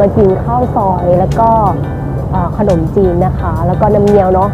มากินข้าวซอยแล้วก็ขนมจีนนะคะ แล้วก็น้ำเงี้ยวเนาะ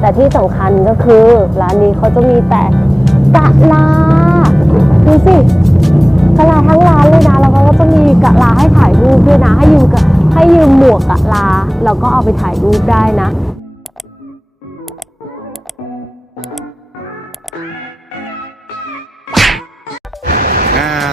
แต่ที่สำคัญก็คือร้านนี้เขาจะมีแต่กะลาดูสิกะลาทั้งร้านเลยนะแล้วเขาก็จะมีกะลาให้ถ่ายรูปด้วยนะ ให้ยืมกะให้ยืมหมวกกะลาแล้วก็เอาไปถ่ายรูปได้นะ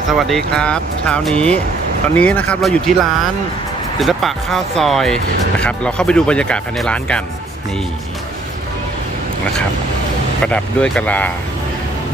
สวัสดีครับ เช้านี้ ตอนนี้นะครับเราอยู่ที่ร้านศิลปะข้าวซอยนะครับ เราเข้าไปดูบรรยากาศภายในร้านกัน นี่นะครับ ประดับด้วยกะลา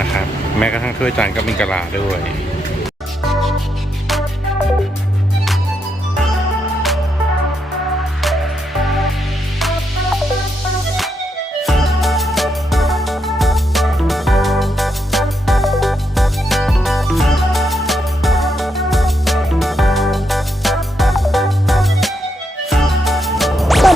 นะครับ แม้กระทั่งถ้วยจานก็เป็นกะลาด้วย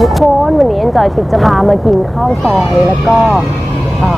ทุกคนวันนี้ Enjoy Trip จะพามากินข้าวซอยแล้วก็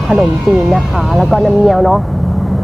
ขนมจีนนะคะ แล้วก็น้ำเงี้ยวเนาะ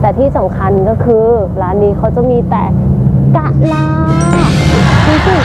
แต่ที่สำคัญก็คือร้านนี้เขาจะมีแต่กะลาดูสิ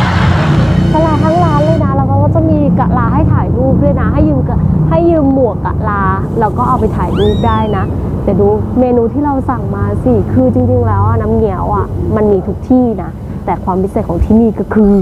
กะลาทั้งร้านเลยนะแล้วเขาก็จะมีกะลาให้ถ่ายรูปด้วยนะ ให้ยืมกะให้ยืมหมวกกะลาแล้วก็เอาไปถ่ายรูปได้นะแต่ดูเมนูที่เราสั่งมาสิคือจริง ๆ แล้วน้ำเงี้ยวอะมันมีทุกที่นะแต่ความพิเศษของที่นี่ก็คือ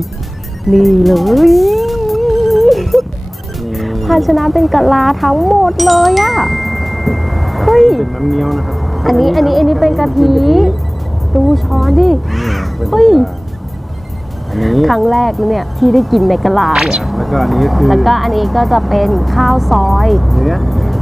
นี่เลย ภาชนะเป็นกะลาทั้งหมดเลยอะเฮ้ย เป็นน้ำเงี้ยวนะครับอันนี้อันนี้อันนี้เป็นกะทิ ดูช้อนดิ เฮ้ย อันนี้ครั้งแรกเลยเนี่ยที่ได้กินในกะลาเนี่ย แล้วก็อันนี้ก็คือแล้วก็อันนี้ก็จะเป็นข้าวซอย เนื้อ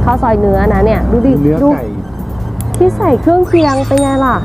ข้าวซอยเนื้อนะเนี่ยดูดิเนื้อดูไก่ที่ใส่เครื่องเคียงเป็นไงล่ะ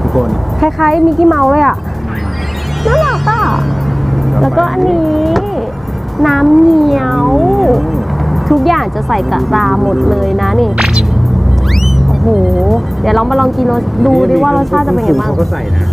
ทุกคนคล้ายๆมิกกี้เมาส์เลยอะน่ารักอะแล้วก็อันนี้ น้ำเงี้ยว ทุกอย่างจะใส่กะลาหมดเลยนะนี่ โอ้โห เดี๋ยวเรามาลองกินรสดูดิว่ารสชาติจะเป็นไงบ้างเขาก็ใส่นะ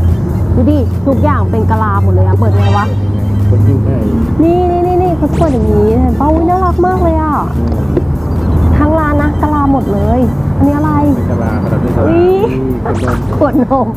ดูดิ ทุกอย่างเป็นกะลาหมดเลยอะเปิดไงวะ คนยิ่งให้นี่นี่นี่นี่เขาเปิดอย่างนี้เห็นป่าวิน่ารักมากเลยอะทั้งร้านนะกะลาหมดเลย อันนี้อะไรเป็นกะลาประดับด้วยกะอุ๊ลายเป็นนมขวดนม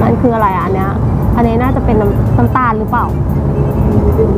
มันคืออะไรอะอันเนี้ยอันนี้น่าจะเป็นน้ำน้ำตาลหรือเปล่านี่นี่กระดาษ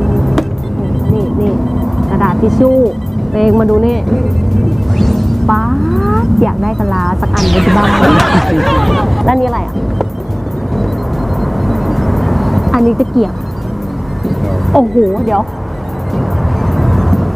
ทิชชู่เองมาดูนี่ป๊าดอยากได้กะลาสักอันไปที่บ้านแล้วนี่อะไรอะ อันนี้ตะเกียบ โอ้โห เดี๋ยว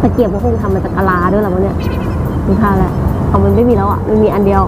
ตะเกียบก็คงทำมาจากกะลาด้วยหรอวะเนี่ยดูท่าแล้วเอามันไม่มีแล้วอะมันมีอันเดียว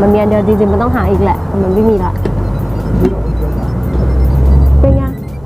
มันมีอันเดียวจริงๆมันต้องหาอีกแหละ มันไม่มีละเป็นไง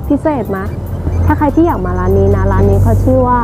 พิเศษมะ ถ้าใครที่อยากมาร้านนี้นะ ร้านนี้เขาชื่อว่า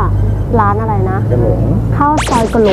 ร้านอะไรนะกระหลงข้าวซอยกะโหล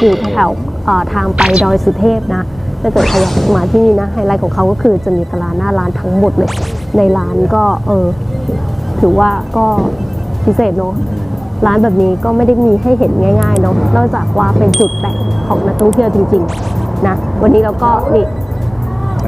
อยู่แถวๆเอ่อทางไปดอยสุเทพนะถ้าเกิดใครอยากมาที่นี่นะไฮไลท์ของเขาก็คือจะมีกะลาหน้าร้านทั้งหมดเลยในร้านก็เออถือว่าก็พิเศษเนาะร้านแบบนี้ก็ไม่ได้มีให้เห็นง่ายๆเนาะนอกจากว่าเป็นจุดแต่งของนักท่องเที่ยวจริงๆนะวันนี้เราก็นี่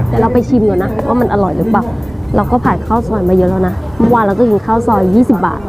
เดี๋ยวเราไปชิมก่อนนะว่ามันอร่อยหรือเปล่า เราก็ผ่านข้าวซอยมาเยอะแล้วนะเมื่อวานเราก็กินข้าวซอย 20 บาท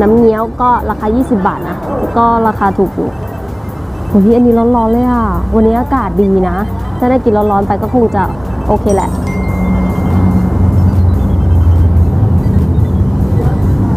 น้ำเงี้ยวก็ราคา 20 บาทนะ ก็ราคาถูกอยู่โอ้ยอันนี้ร้อนๆเลยอะ วันนี้อากาศดีนะ ถ้าได้กินร้อนๆไปก็คงจะโอเคแหละ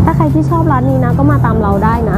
ถ้าใครที่ชอบร้านนี้นะ ก็มาตามเราได้นะ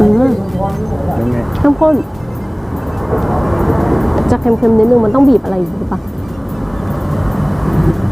อืมยังไงเข้มข้น จะเค็มๆนิดนึงมันต้องบีบอะไรอยู่หรือเปล่า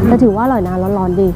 แต่ถือว่าอร่อยนะร้อนๆดี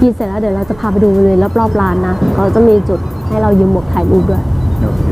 กินเสร็จแล้วเดี๋ยวเราจะพาไปดูบริเวณรอบๆร้านนะเขาจะมีจุดให้เรายืมหมวกถ่ายรูปด้วยโอเค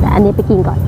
แต่อันนี้ไปกินก่อน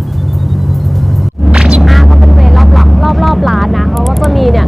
อ่าก็เป็นบริเวณรอบๆรอบรอบๆร้านนะเขาก็จะมีเนี่ย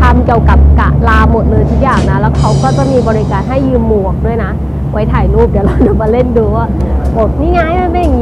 ทำเกี่ยวกับกะลาหมดเลยทุกอย่างนะ แล้วเขาก็จะมีบริการให้ยืมหมวกด้วยนะ ไว้ถ่ายรูปเดี๋ยวเราเดี๋ยวมาเล่นดูว่าโอ้นี่ไงมันเป็นอย่างนี้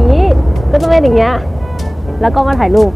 ก็จะเป็นอย่างเงี้ย แล้วก็มาถ่ายรูป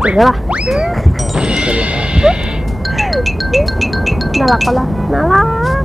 เห็นไหมล่ะน่ารักก็ละน่ารัก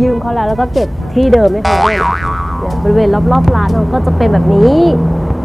ยืมเขาแล้วแล้วก็เก็บที่เดิมให้เขาด้วยเนี่ยบริเวณรอบๆร้านเขาก็จะเป็นแบบนี้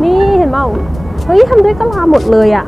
นี่เห็นเปล่าเฮ้ยทำด้วยกะลาหมดเลยอะ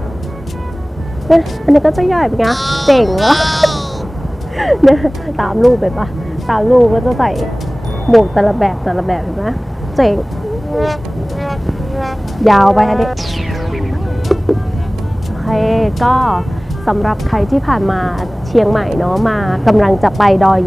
เนี่ยอันนี้ก็จะใหญ่เป็นไงเจ๋งวะเนี่ยตามรูปไปปะตามรูปก็จะใส่หมวกแต่ละแบบแต่ละแบบเห็นไหมเจ๋ง ยาวไปอันนี้โอเคก็สำหรับใครที่ผ่านมาเชียงใหม่เนาะมากำลังจะไปดอย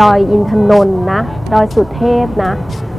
ดอยอินทนนท์นะ ดอยสุเทพนะ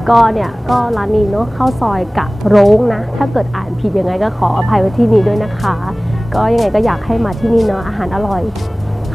ก็เนี่ยก็ร้านนี้เนาะข้าวซอยกะโร้งนะ ถ้าเกิดอ่านผิดยังไงก็ขออภัยไว้ที่นี้ด้วยนะคะ ก็ยังไงก็อยากให้มาที่นี่เนาะอาหารอร่อย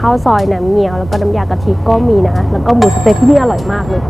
ข้าวซอยน้ำเงี้ยวแล้วก็น้ำยากะทิก็มีนะ แล้วก็หมูสเต๊ะที่นี่อร่อยมากเลย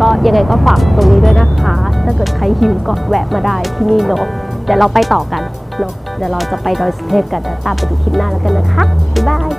ก็ยังไงก็ฝากตรงนี้ด้วยนะคะิวก็แวะมาได้ที่นี่เนาะเดี๋ยวเราไปต่อกันเนาะเดี๋ยวเราจะไปดอยสุเทพกันตามไปดูคลิปหน้าแล้วกันนะคะ บ๊ายบาย